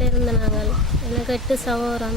வீட்டில் இருந்த நாங்கள். எனக்கு எட்டு சகோதரம்.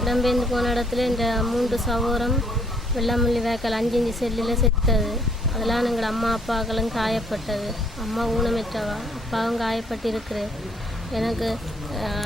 இடம்பெயர்ந்து போன இடத்துல இந்த மூன்று சகோதரம் வெள்ளாமல்லி வேக்கல் அஞ்சு அஞ்சு செல்லில் செத்தது. அதெல்லாம் எங்கள் அம்மா அப்பாக்களும் காயப்பட்டது. அம்மா ஊனமிட்டவா அப்பாவும் காயப்பட்டு எனக்கு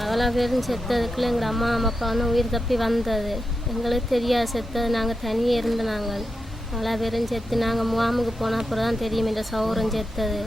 அவ்வளோ பேரும் செத்ததுக்குள்ள எங்கள் அம்மா அம்மா அப்பா வந்து உயிர் தப்பி வந்தது. எங்களுக்கு தெரியாது செத்தது நாங்கள் தனியே இருந்த நாங்கள். பல பேரும் செத்து நாங்கள் முகாமுக்கு போன அப்புறம் தான் தெரியும் இந்த சௌரம் செத்தது.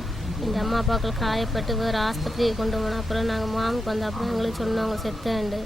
இந்த அம்மா அப்பாக்கள் காயப்பட்டு வேறு ஆஸ்பத்திரிக்கு கொண்டு போன அப்புறம் நாங்கள் முகாமுக்கு வந்த அப்புறம் எங்களுக்கு சொன்னவங்க செத்தேண்டு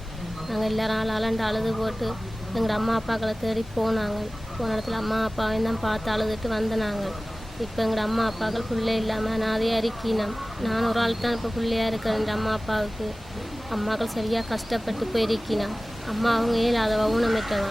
நாங்கள் எல்லாரும் ஆள் அலண்டு அழுது போட்டு எங்கள் அம்மா அப்பாக்களை தேடி போனாங்க. போன இடத்துல அம்மா அப்பாவையும் தான் பார்த்து அழுதுட்டு வந்தனாங்க. இப்போ எங்கள் அம்மா அப்பாக்கள் பிள்ளை இல்லாமல் நான் அதே அறிக்கினோம் நான் ஒரு ஆள் தான் இப்போ பிள்ளையாக இருக்கிறேன் எங்கள் அம்மா அப்பாவுக்கு. அம்மாக்கள் சரியாக கஷ்டப்பட்டு போயிருக்கினோம் அம்மா அவங்க ஏழாதவ ஊனமிட்டவா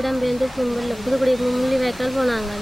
இடம்பெயர்ந்து கும்பலில் புதுக்குடி கும்பலி வேக்கால் போனாங்க.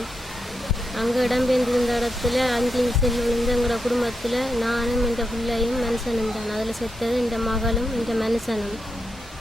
அங்கே இடம்பெயர்ந்து இருந்த இடத்துல அஞ்சு செல் விழுந்து எங்களோட குடும்பத்தில் நானும் இந்த பிள்ளையும் மனுஷனும் தான். அதில் செத்தது இந்த மகளும் இந்த மனுஷனும்.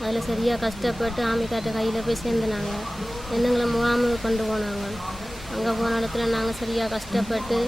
அதில் சரியாக கஷ்டப்பட்டு ஆமிக்காட்டு கையில் போய் சேர்ந்துனாங்க. என்னங்களை முகாமுக்கு கொண்டு போனாங்க. அங்கே போன இடத்துல நாங்கள் சரியாக கஷ்டப்பட்டு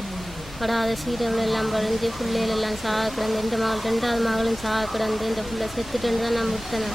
படாத சீரவில் எல்லாம் படைஞ்சு பிள்ளைகள் எல்லாம் சாக கிடந்து இந்த மகள் ரெண்டாவது மகளும் சாக கிடந்து இந்த பிள்ளை செத்துட்டுன்னு தான் நான் விட்டேன்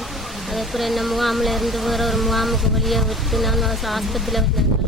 அதுக்கப்புறம் என்ன முகாமில் இருந்து வேறு ஒரு முகாமுக்கு வெளியே விட்டு நான் ஆஸ்பத்திரியில் வச்சிருந்தேன்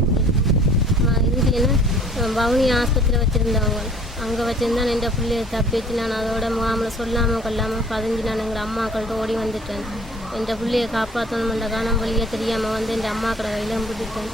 இருந்தேன்னா பவுனி ஆஸ்பத்திரியில் வச்சுருந்தவங்க. அங்கே வச்சுருந்தா எந்த பிள்ளைய தப்பிச்சு நான் அதோட முகாமில் சொல்லாமல் கொள்ளாமல் பதிஞ்சு நான் எங்கள் அம்மாக்கள்கிட்ட ஓடி வந்துட்டேன். என் பிள்ளையை காப்பாற்றணும் அந்த காணம் வழியே தெரியாமல் வந்து என் அம்மாக்கடை கையில் விட்டுட்டேன்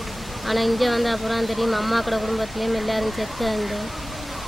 ஆனால் இங்கே வந்த அப்புறம் தெரியும் அம்மாக்கடை குடும்பத்துலேயும் எல்லோரும் செத்து இருந்தேன்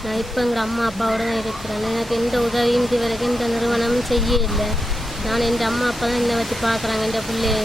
நான் இப்போ எங்கள் அம்மா அப்பாவோட தான் இருக்கிறேன். எனக்கு எந்த உதவியும் இது வரைக்கும் இந்த நிறுவனமும் செய்ய இல்லை நான் என் அம்மா அப்பா தான் என்னை வச்சு பார்க்குறாங்க என் பிள்ளைய.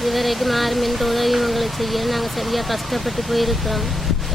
இது வரைக்கும் யாரும் எந்த உதவியும் எங்களுக்கு செய்ய நாங்கள் சரியாக கஷ்டப்பட்டு போயிருக்கிறோம்.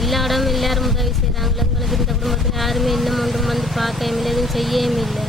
எல்லா இடமும் எல்லாரும் உதவி செய்கிறாங்களோ எங்களுக்கு இந்த குடும்பத்தில் யாருமே இன்னும் ஒன்றும் வந்து பார்க்கவும் இல்லை எதுவும் செய்யவும் இல்லை.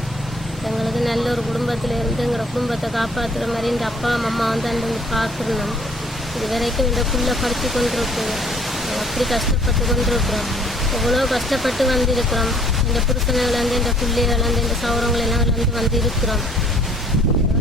எங்களுக்கு நல்ல ஒரு குடும்பத்தில் இருந்து எங்களோட குடும்பத்தை காப்பாற்றுற மாதிரி இந்த அப்பா அம்மா வந்து அந்த வந்து பார்க்கணும். இது வரைக்கும் இந்த புள்ள படித்து கொண்டிருக்கோம் அப்படி கஷ்டப்பட்டு கொண்டிருக்கிறோம். எவ்வளோ கஷ்டப்பட்டு வந்திருக்கிறோம். இந்த புருஷனைலேருந்து இந்த பிள்ளைகள்லேருந்து இந்த சௌரங்களெல்லாம் வந்து வந்து இருக்கிறோம்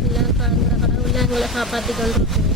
எல்லாம் எங்களை எங்களை காப்பாற்றி கொண்டிருக்கோம்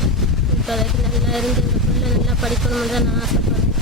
இப்போதைக்கு நல்லா இருந்து இந்த பிள்ளை நல்லா படிக்கணும்னு தான் நான் ஆசைப்படுறேன்.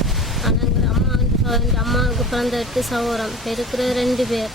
ஆனால் எங்கள் அம்மா இந்த இந்த அம்மாவுக்கு பிறந்த எட்டு சௌரம் இப்போ இருக்கிற ரெண்டு பேர்.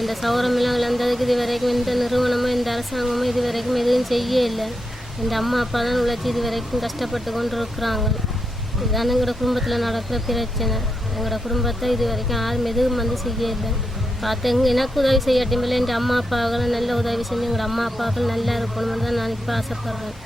இந்த சௌரம் எல்லாம் இழந்ததுக்கு இது வரைக்கும் இந்த நிறுவனமோ இந்த அரசாங்கமோ இது வரைக்கும் எதுவும் செய்ய இல்லை இந்த அம்மா அப்பா தான் உழைச்சி இது வரைக்கும் கஷ்டப்பட்டு கொண்டு இருக்கிறாங்க இதுதான் எங்களோட குடும்பத்தில் நடக்கிற பிரச்சனை. எங்களோட குடும்பத்தை இது வரைக்கும் யாரும் எதுவும் வந்து செய்ய இல்லை பார்த்து எங்கள் எனக்கு உதவி செய்யாட்டும் இல்லை என் அம்மா அப்பாவுகளும் நல்ல உதவி செஞ்சு எங்கள் அம்மா அப்பாக்கள் நல்லா இருக்கணும்னு தான் நான் இப்போ ஆசைப்பட்றேன்.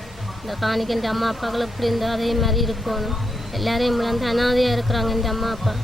இந்த காணிக்கு எங்கள் அம்மா அப்பாக்கள் இப்படி இருந்தால் அதே மாதிரி இருக்கணும். எல்லாரையும் வந்து அனாதையாக இருக்கிறாங்க எங்கள் அம்மா அப்பா.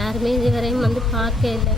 யாருமே இதுவரையும் வந்து பார்க்க இல்லை.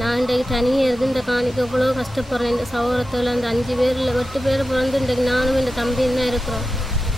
நான் இன்றைக்கு தனியாக இருந்து இந்த காணிக்கு எவ்வளோ கஷ்டப்படுறேன். இந்த சௌரத்தில் அந்த அஞ்சு பேரில் எட்டு பேர் பிறந்து இன்றைக்கு நானும் இந்த தம்பியும் தான் இருக்கிறோம்.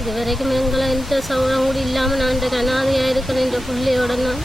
இது வரைக்கும் எங்களை எந்த சௌரம் கூட இல்லாமல் நான் இன்றைக்கு அனாதையாக இருக்கிறேன் இந்த பிள்ளையோட நான்.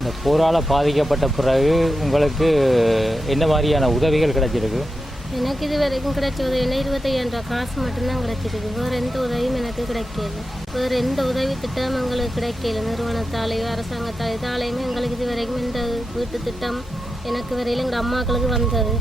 இந்த போரால் பாதிக்கப்பட்ட பிறகு உங்களுக்கு என்ன மாதிரியான உதவிகள் கிடைச்சிருக்கு? எனக்கு இது வரைக்கும் கிடைச்ச என்ன? இருபத்தையாயிரம் ரூபா காசு மட்டும்தான் கிடைச்சிருக்கு. வேறு எந்த உதவியும் எனக்கு கிடைக்கல. வேறு எந்த உதவி திட்டம் எங்களுக்கு கிடைக்கல. நிறுவனத்தாலேயோ அரசாங்கத்தாலேயோ இதாலேயுமே எங்களுக்கு இது வரைக்கும் இந்த வீட்டு திட்டம் எனக்கு வரையில எங்கள் அம்மாக்களுக்கு வந்தது.